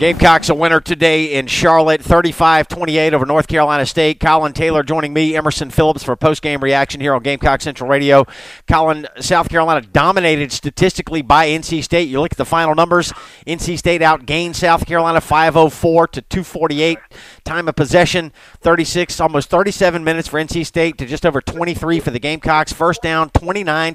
Gamecocks a winner today in Charlotte, 35-28 over North Carolina State. Colin Taylor joining me, Emerson Phillips, for post-game reaction here on Gamecock Central Radio. Colin, South Carolina dominated statistically by NC State. You look at the final numbers. NC State outgained South Carolina 504 to 248. Time of possession, 36, almost 37 minutes for NC State to just over 23 for the Gamecocks. First down, 29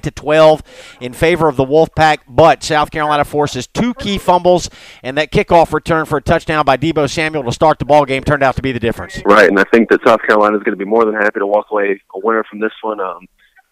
to 12 in favor of the Wolfpack, but South Carolina forces two key fumbles, and that kickoff return for a touchdown by Deebo Samuel to start the ball game turned out to be the difference. Right, and I think that South Carolina is going to be more than happy to walk away a winner from this one. Um,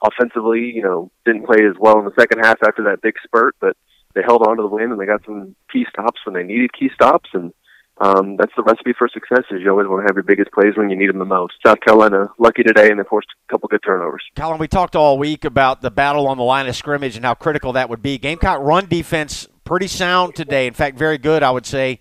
offensively, you know, didn't play as well in the second half after that big spurt, but they held on to the win and they got some key stops when they needed key stops and um, that's the recipe for success. Is you always want to have your biggest plays when you need them the most. South Carolina lucky today, and they forced a couple good turnovers. Colin, we talked all week about the battle on the line of scrimmage and how critical that would be. Gamecock run defense pretty sound today. In fact, very good, I would say.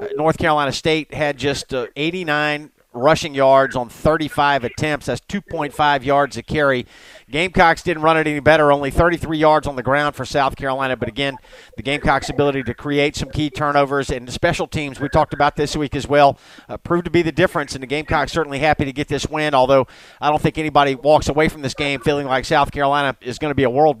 Uh, North Carolina State had just uh, 89 rushing yards on 35 attempts. That's 2.5 yards a carry. Gamecocks didn't run it any better, only 33 yards on the ground for South Carolina. But again, the Gamecocks' ability to create some key turnovers and special teams we talked about this week as well uh, proved to be the difference. And the Gamecocks certainly happy to get this win, although I don't think anybody walks away from this game feeling like South Carolina is going to be a world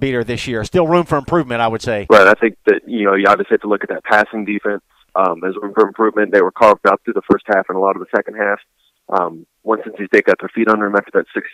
beater this year. Still room for improvement, I would say. Right. I think that, you know, you obviously have to look at that passing defense. Um, there's room for improvement. They were carved up through the first half and a lot of the second half. Um, once NC State got their feet under them after that six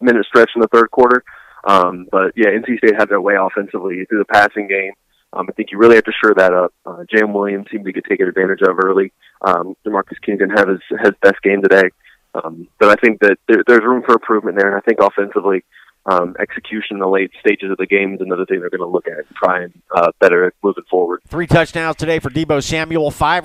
minute stretch in the third quarter. Um, but yeah, NC State had their way offensively through the passing game. Um, I think you really have to shore that up. Uh, Jam Williams seemed to get taken advantage of early. Um, JaMarcus King didn't have his, his best game today. Um, but I think that there, there's room for improvement there. And I think offensively, um, execution in the late stages of the game is another thing they're going to look at and try and uh, better moving forward. Three touchdowns today for Deebo Samuel, five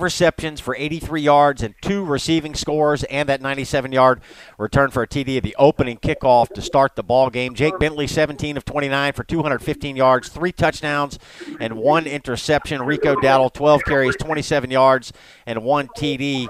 receptions for 83 yards and two receiving scores, and that 97-yard return for a TD at the opening kickoff to start the ball game. Jake Bentley, 17 of 29 for 215 yards, three touchdowns, and one interception. Rico Dowdle, 12 carries, 27 yards, and one TD.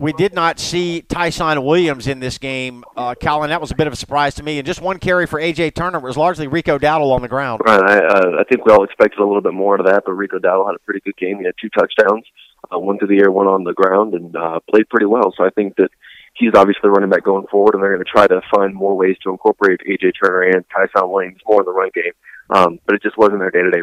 We did not see Ty'Son Williams in this game, uh, Colin. That was a bit of a surprise to me. And just one carry for A.J. Turner was largely Rico Dowdle on the ground. Right. I, uh, I think we all expected a little bit more out of that, but Rico Dowdle had a pretty good game. He had two touchdowns, uh, one through the air, one on the ground, and uh, played pretty well. So I think that he's obviously running back going forward, and they're going to try to find more ways to incorporate A.J. Turner and Ty'Son Williams more in the run game. Um, but it just wasn't their day to day.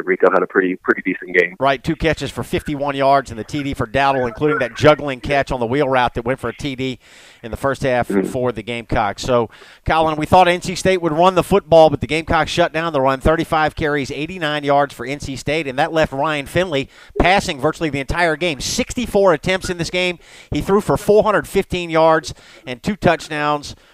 Rico had a pretty pretty decent game. Right, two catches for 51 yards and the TD for Dowdle, including that juggling catch on the wheel route that went for a TD in the first half mm-hmm. for the Gamecocks. So, Colin, we thought NC State would run the football, but the Gamecocks shut down the run. 35 carries, 89 yards for NC State, and that left Ryan Finley passing virtually the entire game. 64 attempts in this game. He threw for 415 yards and two touchdowns.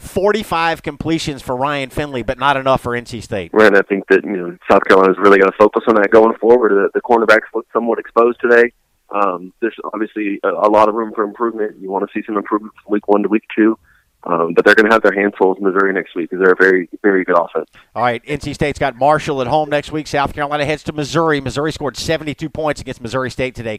45 completions for Ryan Finley, but not enough for NC State. Right, I think that you know South Carolina is really going to focus on that going forward. The, the cornerbacks look somewhat exposed today. Um, there's obviously a, a lot of room for improvement. You want to see some improvement from week one to week two. Um, but they're going to have their hands full with Missouri next week because they're a very, very good offense. All right, NC State's got Marshall at home next week. South Carolina heads to Missouri. Missouri scored 72 points against Missouri State today.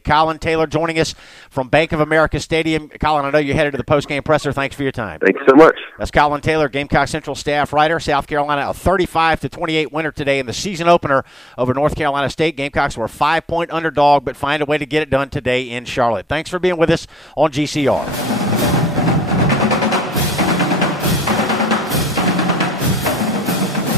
Colin Taylor joining us from Bank of America Stadium. Colin, I know you're headed to the post-game presser. Thanks for your time. Thanks so much. That's Colin Taylor, Gamecock Central staff writer. South Carolina a 35 to 28 winner today in the season opener over North Carolina State. Gamecocks were a five-point underdog, but find a way to get it done today in Charlotte. Thanks for being with us on GCR.